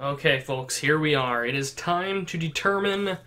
Okay, folks, here we are. It is time to determine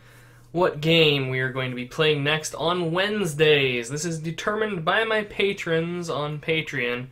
what game we are going to be playing next on Wednesdays. This is determined by my patrons on Patreon.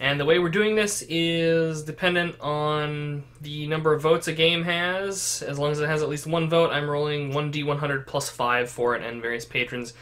And the way we're doing this is dependent on the number of votes a game has. As long as it has at least one vote, I'm rolling 1d100 plus 5 for it, and various patrons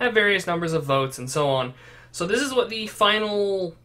have various numbers of votes and so on. So this is what the final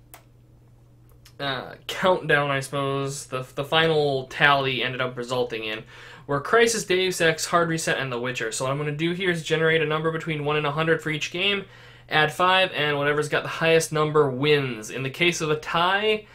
uh, countdown, I suppose, the, the final tally ended up resulting in, were Crysis, Deus Ex, Hard Reset, and The Witcher. So what I'm going to do here is generate a number between 1 and 100 for each game, add 5, and whatever's got the highest number wins. In the case of a tie,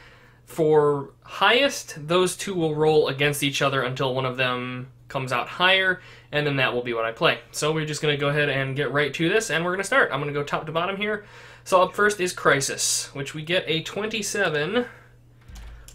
for highest, those two will roll against each other until one of them comes out higher, and then that will be what I play. So we're just going to go ahead and get right to this, and we're going to start. I'm going to go top to bottom here. So up first is Crysis, which we get a 27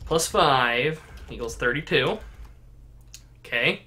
plus 5 equals 32. Okay.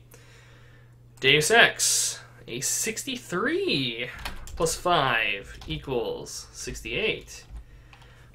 Deus Ex, a 63 plus 5 equals 68.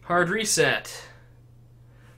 Hard Reset,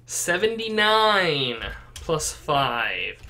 79 plus 5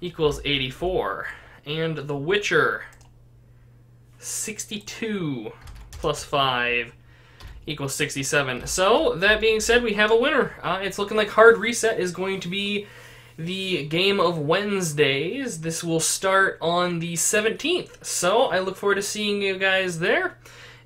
equals 84. And The Witcher, 62 plus 5 equals 67. So, that being said, we have a winner. Uh, it's looking like Hard Reset is going to be the game of Wednesdays. This will start on the 17th. So, I look forward to seeing you guys there.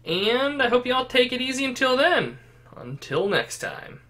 And I hope you all take it easy until then. Until next time.